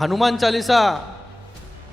हनुमान चालिसा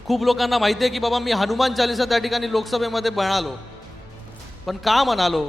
खूप लोकांना माहिती आहे की बाबा मी हनुमान चालिसा त्या ठिकाणी लोकसभेमध्ये म्हणालो. पण का म्हणालो?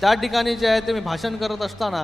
त्या ठिकाणी जे आहे ते मी भाषण करत असताना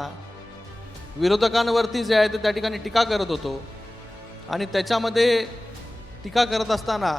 विरोधकांवरती जे आहे ते त्या ठिकाणी टीका करत होतो. आणि त्याच्यामध्ये टीका करत असताना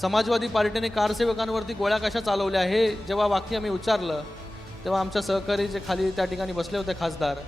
समाजवादी पार्टीने कारसेवकांवरती गोळ्या कशा चालवल्या हे जेव्हा वाक्य मी उच्चारलं तेव्हा आमच्या सहकारी जे खाली त्या ठिकाणी बसले होते खासदार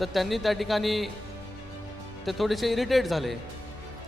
तर त्यांनी त्या ठिकाणी ते थोडेसे इरिटेट झाले.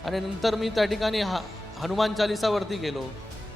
आणि नंतर मी त्या ठिकाणी हा हनुमान चालिसावरती गेलो.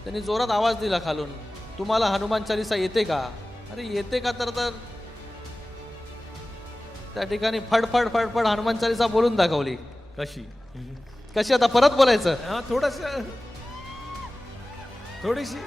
त्यांनी जोरात आवाज दिला खालून तुम्हाला हनुमान चालिसा येते का? अरे येते का तर तर. त्या ठिकाणी फडफड फडफड हनुमान चालिसा बोलून दाखवली. कशी? कशी आता परत बोलायचं? हा थोडस. थोडीशी.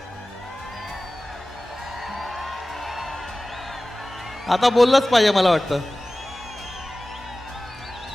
आता बोललंच पाहिजे मला वाटतं.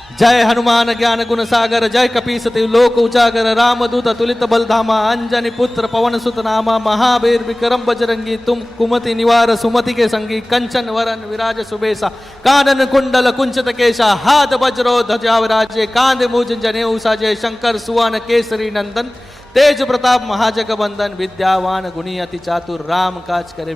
जय हनुमान ज्ञान गुण सागर जय कपीस ते लोक उजागर रामदूत तुलित बलधामा अंजनी पुत्र पवन सुत नामा महावीर विक्रम बजरंगी तुम कुमति निवार सुमति के संगी कंचन वरन विराज सुबेसा कानन कुंडल कुंचित केशा हाथ वज्रो ध्वजा विराजे कांद मुज जनेऊ साजे शंकर सुवन केसरी नंदन तेज प्रताप महाजग बंदन विद्यावान गुणी अति चातुर राम काज करे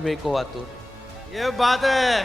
बेको आतुर। ये बात है।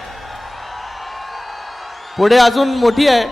पुढे अजून मोठी आहे।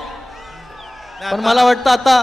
पण मला वाटतं आता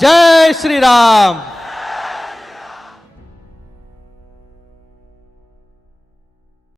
जय श्रीराम!